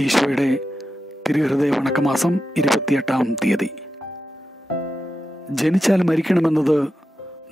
ഈശോയുടെ തിരുഹൃദയ വണക്കമാസം ഇരുപത്തിയെട്ടാം തീയതി. ജനിച്ചാൽ മരിക്കണമെന്നത്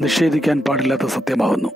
നിഷേധിക്കാൻ പാടില്ലാത്ത സത്യമാകുന്നു.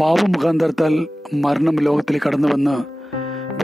പാവമുഖാന്തരത്താൽ മരണം ലോകത്തിൽ കടന്നുവെന്ന്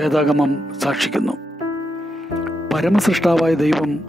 വേദാഗമം സാക്ഷിക്കുന്നു. പരമസൃഷ്ടാവായ ദൈവം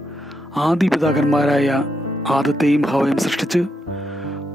ആദിപിതാകന്മാരായ ആദത്തെയും ഹവയും സൃഷ്ടിച്ച്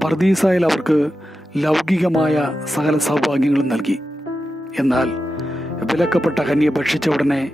പർദീസായിൽ അവർക്ക് ലൗകികമായ സകല സൗഭാഗ്യങ്ങളും നൽകി. എന്നാൽ വിലക്കപ്പെട്ട കന്യെ ഭക്ഷിച്ച ഉടനെ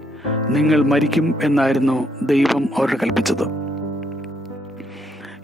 നിങ്ങൾ മരിക്കും എന്നായിരുന്നു ദൈവം അവരോട് കൽപ്പിച്ചത്.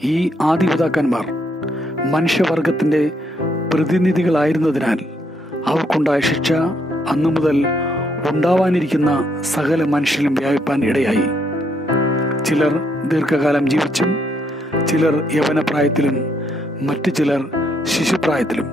ഈ ആദിപിതാക്കന്മാർ മനുഷ്യവർഗത്തിന്റെ പ്രതിനിധികളായിരുന്നതിനാൽ അവർക്കുണ്ടായ ശിക്ഷ അന്നു മുതൽ ഉണ്ടാവാനിരിക്കുന്ന സകല മനുഷ്യനും വ്യാപിപ്പാൻ ഇടയായി. ചിലർ ദീർഘകാലം ജീവിച്ചും ചിലർ യവനപ്രായത്തിലും മറ്റു ചിലർ ശിശുപ്രായത്തിലും.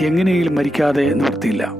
എങ്ങനെയും മരിക്കാതെ നിവർത്തിയില്ല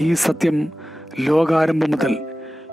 ഈ സത്യം ലോകാരംഭം മുതൽ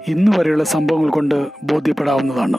ഇന്ന് വരെയുള്ള സംഭവങ്ങൾ കൊണ്ട് ബോധ്യപ്പെടാവുന്നതാണ്.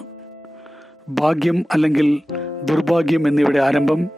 ഭാഗ്യം അല്ലെങ്കിൽ ദുർഭാഗ്യം എന്നിവയുടെ ആരംഭം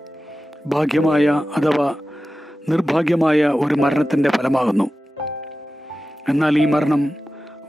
ഭാഗ്യമായ അഥവാ നിർഭാഗ്യമായ ഒരു മരണത്തിന്റെ ഫലമാകുന്നു. എന്നാൽ ഈ മരണം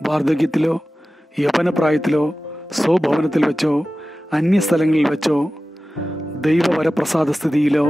വാർദ്ധക്യത്തിലോ യവനപ്രായത്തിലോ സ്വഭവനത്തിൽ വെച്ചോ അന്യസ്ഥലങ്ങളിൽ വെച്ചോ ദൈവവരപ്രസാദ സ്ഥിതിയിലോ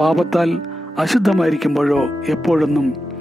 പാപത്താൽ അശുദ്ധമായിരിക്കുമ്പോഴോ എപ്പോഴൊന്നും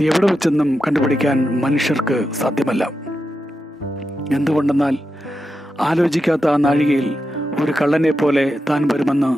എവിടെ വെച്ചെന്നും കണ്ടുപിടിക്കാൻ മനുഷ്യർക്ക് സാധ്യമല്ല. എന്തുകൊണ്ടെന്നാൽ ആലോചിക്കാത്ത ആ നാഴികയിൽ ഒരു കള്ളനെ പോലെ താൻ വരുമെന്ന്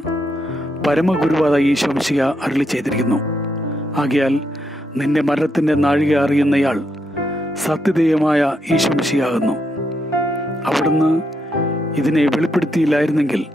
പരമഗുരുവാദ ഈശോംശിക അരളി ചെയ്തിരിക്കുന്നു. ആകയാൽ നിന്റെ മരണത്തിന്റെ നാഴിക അറിയുന്നയാൾ സത്യദേയമായ ഈശോംശിയാകുന്നു അവിടുന്ന് ഇതിനെ വെളിപ്പെടുത്തിയില്ലായിരുന്നെങ്കിൽ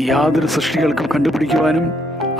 യാതൊരു സൃഷ്ടികൾക്കും കണ്ടുപിടിക്കുവാനും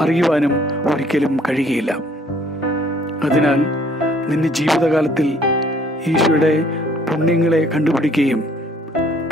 അറിയുവാനും ഒരിക്കലും കഴിയുകയില്ല. അതിനാൽ നിന്റെ ജീവിതകാലത്തിൽ ഈശോയുടെ പുണ്യങ്ങളെ കണ്ടുപിടിക്കുകയും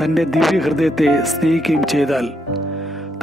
തന്റെ ദിവ്യഹൃദയത്തെ സ്നേഹിക്കുകയും ചെയ്താൽ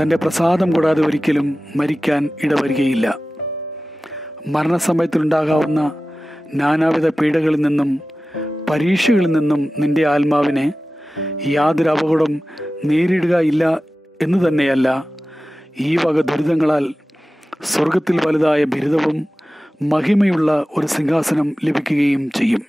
തന്റെ പ്രസാദം കൂടാതെ ഒരിക്കലും മരിക്കാൻ ഇടവരികയില്ല. മരണസമയത്തിലുണ്ടാകാവുന്ന നാനാവിധ പീഡകളിൽ നിന്നും പരീക്ഷകളിൽ നിന്നും നിന്റെ ആത്മാവിനെ യാതൊരു അപകടം നേരിടുക ഇല്ല എന്ന് തന്നെയല്ല ഈ വക ദുരിതങ്ങളാൽ സ്വർഗത്തിൽ വലുതായ ബിരുദവും മഹിമയുള്ള ഒരു സിംഹാസനം ലഭിക്കുകയും ചെയ്യും.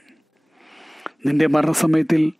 നിന്റെ മരണസമയത്തിൽ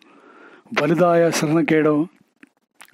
വലുതായ ശരണക്കേടോ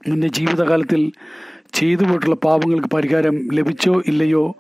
നിന്റെ ജീവിതകാലത്തിൽ ചെയ്തു പോയിട്ടുള്ള പാപങ്ങൾക്ക് പരിഹാരം ലഭിച്ചോ ഇല്ലയോ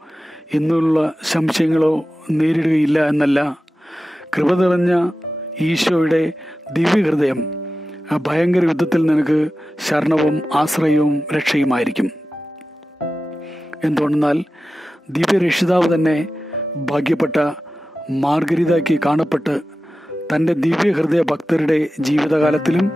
എന്നുള്ള സംശയങ്ങളോ നേരിടുകയില്ല എന്നല്ല. കൃപ നിറഞ്ഞ ഈശോയുടെ ദിവ്യഹൃദയം ആ ഭയങ്കര യുദ്ധത്തിൽ നിനക്ക് ശരണവും ആശ്രയവും രക്ഷയുമായിരിക്കും. എന്തുകൊണ്ടെന്നാൽ ദിവ്യരക്ഷിതാവ് തന്നെ ഭാഗ്യപ്പെട്ട മാർഗരിതാക്കി കാണപ്പെട്ട് തന്റെ ദിവ്യഹൃദയ ഭക്തരുടെ ജീവിതകാലത്തിലും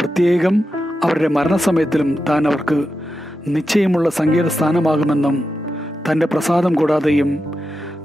പ്രത്യേകം അവരുടെ മരണസമയത്തിലും താൻ അവർക്ക് നിശ്ചയമുള്ള സംഗീത സ്ഥാനമാകുമെന്നും തന്റെ പ്രസാദം കൂടാതെയും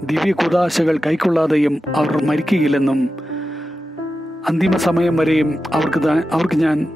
ദിവ്യ കുതാശകൾ കൈക്കൊള്ളാതെയും അവർ മരിക്കുകയില്ലെന്നും അന്തിമ സമയം വരെയും അവർക്ക് അവർക്ക് ഞാൻ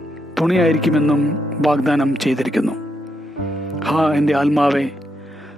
തുണയായിരിക്കുമെന്നും വാഗ്ദാനം ചെയ്തിരിക്കുന്നു. ഹാ എന്റെ ആത്മാവെ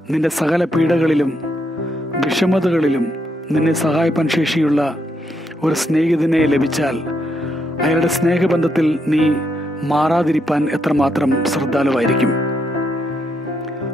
നിന്റെ സകല പീഡകളിലും വിഷമതകളിലും നിന്നെ സഹായിപ്പാൻ ശേഷിയുള്ള ഒരു സ്നേഹിതനെ ലഭിച്ചാൽ അയാളുടെ സ്നേഹബന്ധത്തിൽ നീ മാറാതിരിപ്പാൻ എത്രമാത്രം ശ്രദ്ധാലുവായിരിക്കും.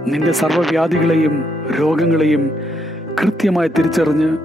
നിന്റെ സർവവ്യാധികളെയും രോഗങ്ങളെയും കൃത്യമായി തിരിച്ചറിഞ്ഞ്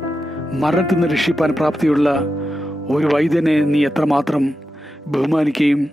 മരണത്തിൽ നിന്ന് രക്ഷിപ്പാൻ പ്രാപ്തിയുള്ള ഒരു വൈദ്യനെ നീ എത്രമാത്രം ബഹുമാനിക്കുകയും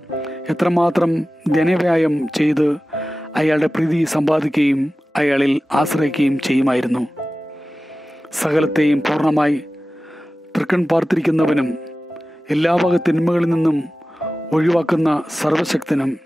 എത്രമാത്രം ധനവ്യായം ചെയ്ത് അയാളുടെ പ്രീതി സമ്പാദിക്കുകയും അയാളിൽ ആശ്രയിക്കുകയും ചെയ്യുമായിരുന്നു. സകലത്തെയും പൂർണമായി തൃക്കൺ പാർത്തിരിക്കുന്നവനും എല്ലാ വക തിന്മകളിൽ നിന്നും ഒഴിവാക്കുന്ന സർവശക്തനും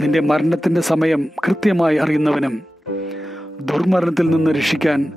നിന്റെ മരണത്തിന്റെ സമയം കൃത്യമായി അറിയുന്നവനും ദുർമരണത്തിൽ നിന്ന് രക്ഷിക്കാൻ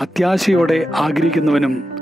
അത്യാശയോടെ ആഗ്രഹിക്കുന്നവനും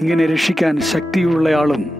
ഇങ്ങനെ രക്ഷിക്കാൻ ശക്തിയുള്ളയാളും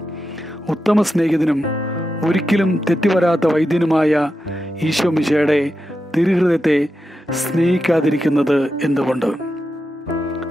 ഉത്തമ സ്നേഹിതനും ഒരിക്കലും തെറ്റുവരാത്ത വൈദ്യനുമായ ഈശോ മിശയുടെ തിരുഹൃദയത്തെ സ്നേഹിക്കാതിരിക്കുന്നത് എന്തുകൊണ്ട്?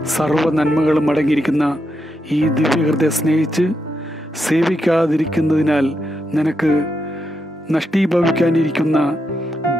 സർവ നന്മകളും അടങ്ങിയിരിക്കുന്ന ഈ ദിവ്യഹൃദയ സ്നേഹിച്ച് സേവിക്കാതിരിക്കുന്നതിനാൽ നിനക്ക് നഷ്ടീഭവിക്കാനിരിക്കുന്ന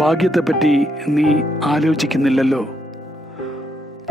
ഭാഗ്യത്തെപ്പറ്റി നീ ആലോചിക്കുന്നില്ലല്ലോ.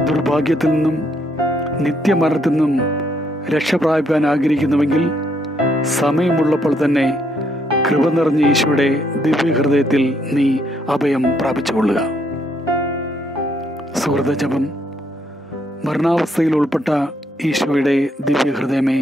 ദുർഭാഗ്യത്തിൽ നിന്നും നിത്യമരണത്തിൽ നിന്നും രക്ഷപ്രാപിക്കാൻ ആഗ്രഹിക്കുന്നുവെങ്കിൽ സമയമുള്ളപ്പോൾ തന്നെ കൃപ നിറഞ്ഞ ഈശോയുടെ ദിവ്യഹൃദയത്തിൽ നീ അഭയം പ്രാപിച്ചുകൊള്ളുക. സുഹൃത ജപം മരണാവസ്ഥയിൽ ഉൾപ്പെട്ട ഈശോയുടെ ദിവ്യഹൃദയമേ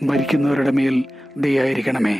മരിക്കുന്നവരുടെ മേൽ ദയായിരിക്കണമേ